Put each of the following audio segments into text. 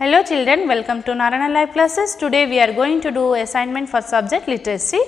Hello children, welcome to Narayana Live classes. Today we are going to do assignment for subject literacy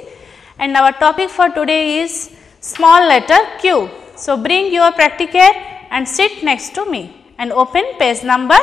and our topic for today is small letter q. So, bring your practicare and sit next to me and open page number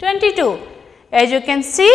22. As you can see,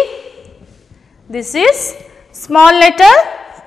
this is small letter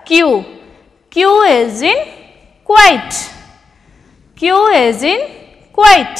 q. q is in quite. q is in quite.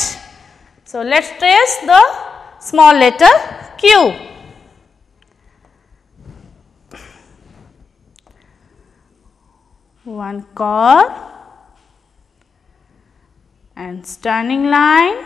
So, let us trace the small letter q. One car and standing line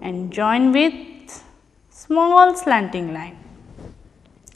and join with small slanting line.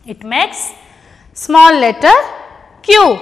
It makes small letter q.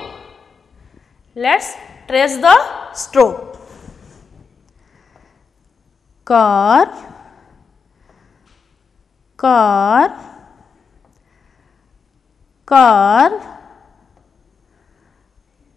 Let us trace the stroke. Car, car, car,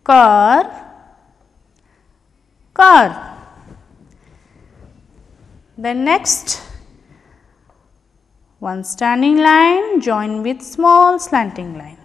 car, car. Then next one standing line join with small slanting line.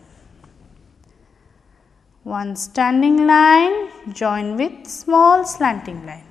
One standing line join with small slanting line.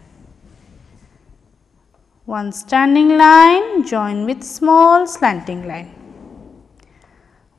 One standing line join with small slanting line.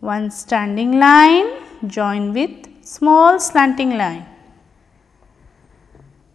One standing line join with small slanting line.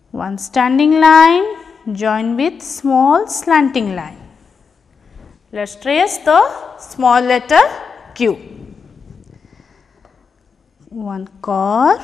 One standing line join with small slanting line. Let us trace the small letter q. One car,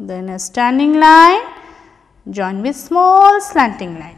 then a standing line join with small slanting line.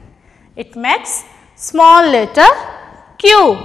It makes small letter q.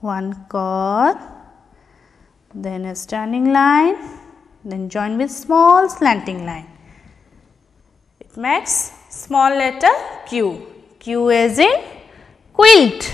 One car, then a standing line, then join with small slanting line. It makes small letter q. q is in quilt.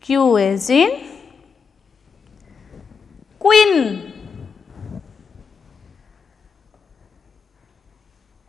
q is in queen.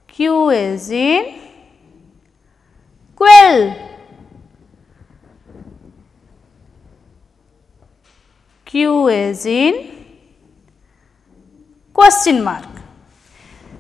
q is in quill. q is in question mark.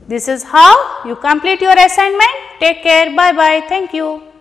This is how you complete your assignment. Take care. Bye bye. Thank you.